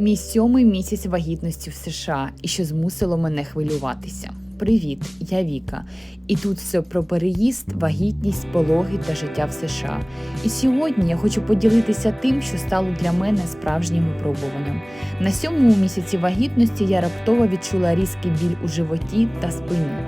Мій сьомий місяць вагітності в США і що змусило мене хвилюватися. Привіт, я Віка. І тут все про переїзд, вагітність, пологи та життя в США. І сьогодні я хочу поділитися тим, що стало для мене справжнім випробуванням. На сьомому місяці вагітності я раптово відчула різкий біль у животі та спині.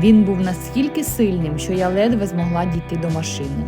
Він був настільки сильним, що я ледве змогла дійти до машини.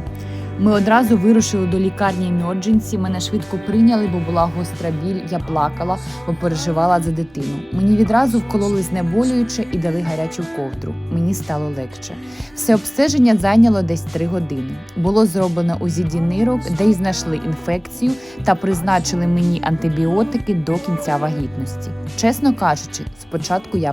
Ми одразу вирушили до лікарні емердженсі. Мене швидко прийняли, бо була гостра біль. Я плакала, бо переживала за дитину. Мені відразу вкололи знеболююче і дали гарячу ковдру. Мені стало легше. Все обстеження зайняло десь три години. Було зроблено УЗІ нирок, де й знайшли інфекцію та призначили мені антибіотики до кінця вагітності. Чесно кажучи, спочатку я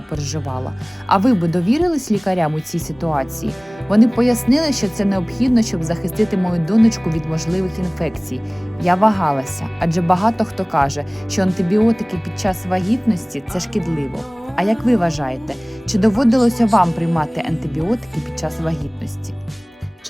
переживала. А ви би довірились лікарям у цій ситуації? Вони пояснили, що це необхідно, щоб захистити мою донечку від можливих інфекцій. Я вагалася, адже багато хто каже, що антибіотики під час вагітності це шкідливо. А як ви вважаєте, чи доводилося вам приймати антибіотики під час вагітності?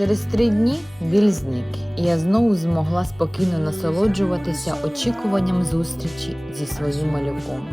Через три дні біль зник, і я знову змогла спокійно насолоджуватися очікуванням зустрічі зі своїм малюком.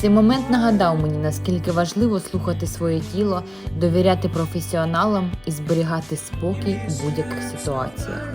Цей момент нагадав мені, наскільки важливо слухати своє тіло, довіряти професіоналам і зберігати спокій у будь-яких ситуаціях.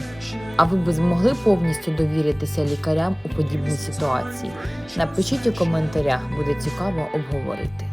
А ви б змогли повністю довіритися лікарям у подібній ситуації? Напишіть у коментарях, буде цікаво обговорити.